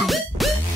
Yeah.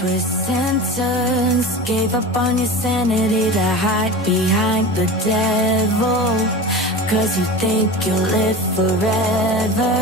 Twists and turns. Gave up on your sanity to hide behind the devil. Cause you think you'll live forever.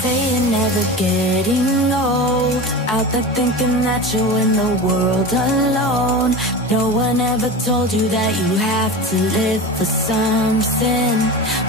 Say you're never getting old. Out there thinking that you're in the world alone. No one ever told you that you have to live for something.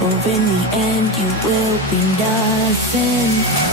Or in the end you will be nothing